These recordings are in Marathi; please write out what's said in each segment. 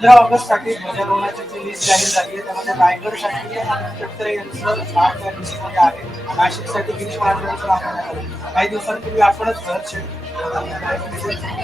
पंधरा ऑगस्टसाठी ध्वजारोहणाची जी लिस्ट जाहीर झाली आहे त्यामध्ये रायगडसाठी अमित तटकरे यांचं नाव त्या लिस्टमध्ये आहे. नाशिकसाठी गिरीश महाराजांचं नाव करण्यात आलं काही दिवसांपूर्वी आपणच घरचे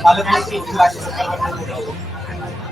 पालकमंत्री होतील अशी सरकारकडून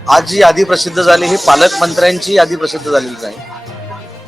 आज जी यादी प्रसिद्ध झाली ही पालकमंत्र्यांची यादी प्रसिद्ध झालेली नाही.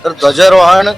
तर ध्वजारोहण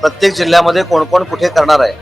प्रत्येक जिल्ह्यामध्ये कोण कोण कुठे करणार आहे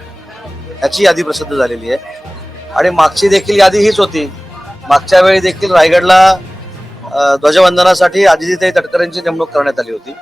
याची यादी प्रसिद्ध झालेली आहे. आणि मागची देखील यादी हीच होती. मागच्या वेळी देखील रायगडला ध्वजवंदनासाठी अजितीताई तटकरेंची नेमणूक करण्यात आली होती.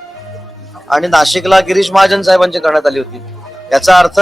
आणि नाशिकला गिरीश महाजन साहेबांची करण्यात आली होती. याचा अर्थ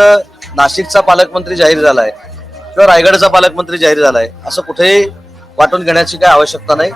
नाशिकचा पालकमंत्री जाहीर झाला आहे किंवा रायगडचा पालकमंत्री जाहीर झाला आहे असं कुठेही वाटून घेण्याची काही आवश्यकता नाही.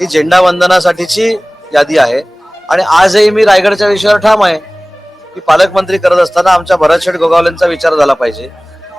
ही झेंडा वंदनासाठीची यादी आहे. आणि आजही मी रायगडच्या विषयावर ठाम आहे. की पालकमंत्री करत असताना आमच्या भरत शेठ गोगावलेंचा विचार झाला पाहिजे.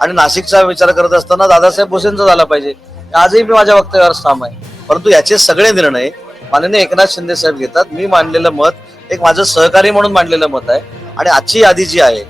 आणि नाशिकचा विचार करत असताना दादासाहेब भुसेंचा झाला पाहिजे. आजही मी माझ्या वक्तव्यावर ठाम आहे. परंतु याचे सगळे निर्णय माननीय एकनाथ शिंदे साहेब घेतात. मी मांडलेलं मत एक माझं सहकारी म्हणून मांडलेलं मत आहे. आणि आजची यादी जी आहे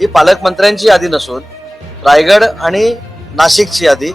ही पालकमंत्र्यांची यादी नसून रायगड आणि नाशिकची यादी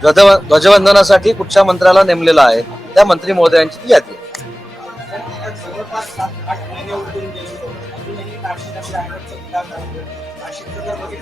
ध्वज ध्वजवंदनासाठी कुठच्या मंत्र्याला नेमलेला आहे त्या मंत्री महोदयांची ती यादी.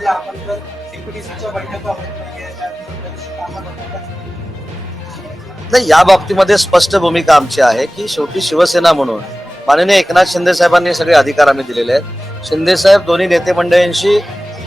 आहे आपण नाही या बाबतीमध्ये स्पष्ट भूमिका आमची आहे की शेवटी शिवसेना म्हणून माननीय एकनाथ शिंदे साहेबांनी सगळे अधिकार आम्ही दिलेले आहेत. शिंदे साहेब दोन्ही नेते मंडळींशी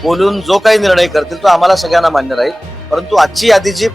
बोलून जो काही निर्णय करतील तो आम्हाला सगळ्यांना मान्य राहील. परंतु आजची यादी जी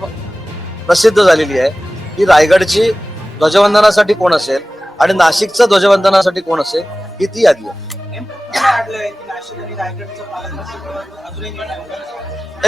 प्रसिद्ध झालेली आहे ही रायगडची ध्वजवंदनासाठी कोण असेल आणि नाशिकचं ध्वजवंदनासाठी कोण असेल ही ती यादी आहे.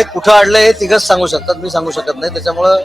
कुठं अडलंय हे हे तिघच सांगू शकतात मी सांगू शकत नाही. त्याच्यामुळं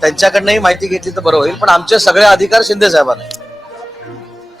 त्यांच्याकडनंही माहिती घेतली तर बरं होईल पण आमचे सगळे अधिकार शिंदे साहेबांना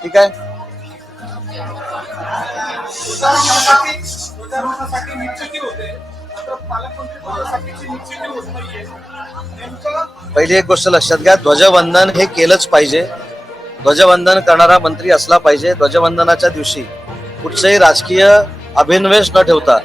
ठीक आहे? पहिली एक गोष्ट लक्षात घ्या ध्वजवंदन हे केलंच पाहिजे. ध्वजवंदन करणारा मंत्री असला पाहिजे ध्वजवंदनाच्या दिवशी कुठचंही राजकीय अभिनवेश न ठेवता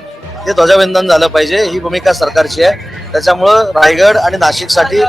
ते ध्वजवंदन झालं पाहिजे ही भूमिका सरकारची आहे. त्याच्यामुळं रायगड आणि नाशिकसाठी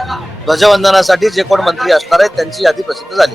ध्वजवंदनासाठी जे कोण मंत्री असणार आहेत त्यांची यादी प्रसिद्ध झाली.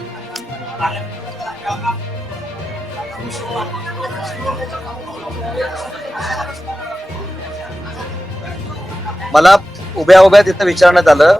मला उभ्या उभ्या तिथं विचारण्यात आलं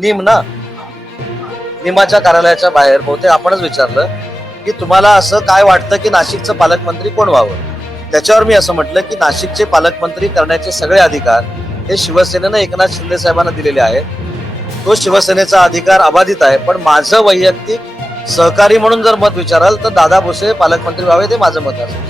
निम ना? निमाच्या कार्यालयाच्या बाहेर बहुतेक आपणच विचारलं की तुम्हाला असं काय वाटतं की नाशिकचं पालकमंत्री कोण व्हावं? त्याच्यावर मी असं म्हटलं की नाशिकचे पालकमंत्री करण्याचे सगळे अधिकार हे शिवसेनेनं एकनाथ शिंदे साहेबांना दिलेले आहेत. तो शिवसेनेचा अधिकार अबाधित आहे. पण माझं वैयक्तिक सहकारी म्हणून जर मत विचाराल तर दादा भुसे पालकमंत्री व्हावे ते माझं मत असेल.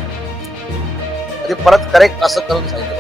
परत करेक्ट असं करून सांगितलं.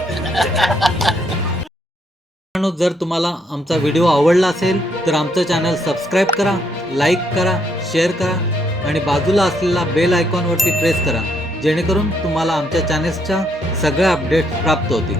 जर तुम्हाला आमचा व्हिडिओ आवडला असेल तर आमचं चॅनल सबस्क्राईब करा लाईक करा शेअर करा आणि बाजूला असलेला बेल आयकॉनवरती प्रेस करा जेणेकरून तुम्हाला आमच्या चॅनेल्सच्या सगळ्या अपडेट्स प्राप्त होतील.